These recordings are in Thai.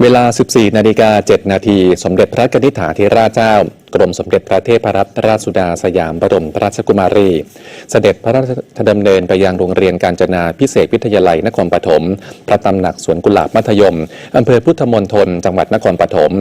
เวลา 14 นาฬิกา 7 นาที สมเด็จพระกนิษฐาธิราชเจ้า กรมสมเด็จพระเทพรัตนราชสุดาสยามบรมราชกุมารี เสด็จพระราชดำเนินไปยังโรงเรียนการจนาพิเศษวิทยาลัยนครปฐม พระตำหนักสวนกุหลาบมัธยม อำเภอพุทธมณฑล จังหวัดนครปฐม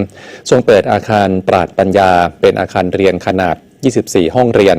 ทรงเปิดอาคารปราดปัญญา เป็นอาคารเรียนขนาด24 ห้องเรียน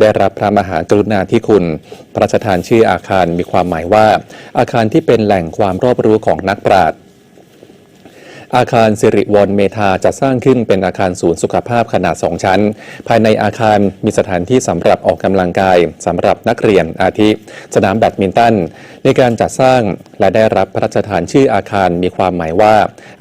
ได้รับพระมหากรุณาธิคุณ พระราชทานชื่ออาคารมีความหมายว่า อาคารที่เป็นแหล่งความรอบรู้ของนักปราชญ์ อาคารสิริวรเมธาจะสร้างขึ้นเป็นอาคารศูนย์สุขภาพขนาด 2 ชั้น ภายในอาคารมีสถานที่สำหรับออกกำลังกายสำหรับนักเรียนอาทิ สนามแบดมินตัน ในการจัดสร้างและได้รับพระราชทานชื่ออาคารมีความหมายว่า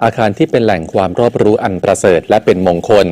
อาคารที่เป็นแหล่งความรอบรู้อันประเสริฐและเป็นมงคล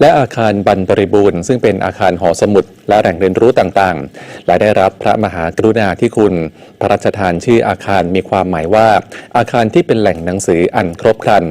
และอาคารบรรบริบูรณ์ ซึ่งเป็นอาคารหอสมุดและแหล่งเรียนรู้ต่างๆ และได้รับพระมหากรุณาธิคุณ พระราชทานชื่ออาคารมีความหมายว่า อาคารที่เป็นแหล่งหนังสืออันครบครัน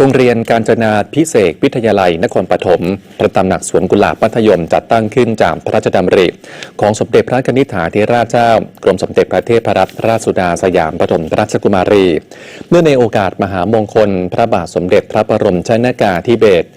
โรงเรียนการจนาพิเศษวิทยาลัยนครปฐมประตำหนักสวนกุหลาบมัธยมจัดตั้งขึ้นจากพระราชดำริ ของสมเด็จพระนิษฐาธิราชเจ้ากรมสมเด็จพระเทพรัตนราชสุดาสยามบรมราชกุมารี เนื่องในโอกาสมหามงคล พระบาทสมเด็จพระบรมชนากาธิเบศร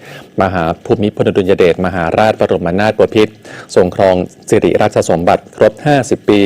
มหาภูมิพลอดุลยเดชมหาราชบรมนาถบพิตรทรงครองสิริราชสมบัติครบ 50 ปี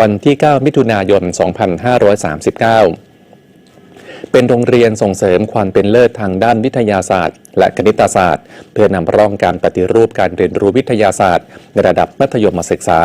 วันที่ 9 มิถุนายน 2539 เป็นโรงเรียนส่งเสริมความเป็นเลิศทางด้านวิทยาศาสตร์ และคณิตศาสตร์ เพื่อนำร่องการปฏิรูปการเรียนรู้วิทยาศาสตร์ ในระดับมัธยมศึกษา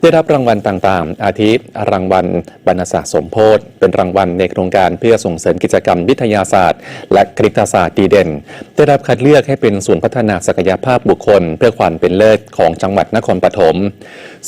ได้รับรางวัลต่างๆ อาทิ รางวัลบรรณศาสตร์สมโพธเป็นรางวัลในโครงการเพื่อส่งเสริมกิจกรรมวิทยาศาสตร์ และคณิตศาสตร์ดีเด่น ได้รับคัดเลือกให้เป็นศูนย์พัฒนาศักยภาพบุคคล เพื่อความเป็นเลิศของจังหวัดนครปฐม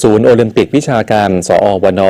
ศูนย์โอลิมปิกวิชาการ สอวน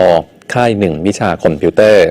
ค่ายหนึ่งวิชาคอมพิวเตอร์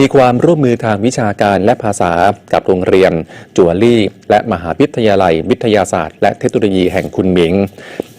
มีความร่วมมือทางวิชาการและภาษากับโรงเรียน จัวลี่ และมหาวิทยาลัย วิทยาศาสตร์ และเทคโนโลยีแห่งคุณหมิง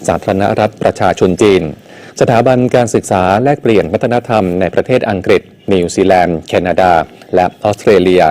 สาธารณรัฐประชาชนจีน สถาบันการศึกษาแลกเปลี่ยนวัฒนธรรมในประเทศอังกฤษ นิวซีแลนด์ แคนาดา และออสเตรเลีย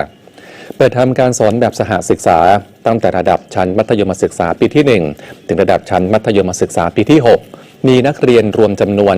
เปิดทำการสอนแบบสหศึกษาตั้งแต่ระดับชั้นมัธยมศึกษาปีที่ 1 ถึงระดับชั้นมัธยมศึกษาปีที่ 6 มีนักเรียนรวมจำนวน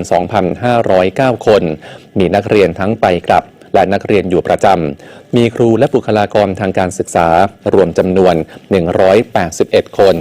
2,509 คน มีนักเรียนทั้งไปกลับ และนักเรียนอยู่ประจำ มีครูและบุคลากรทางการศึกษารวมจำนวน 181 คน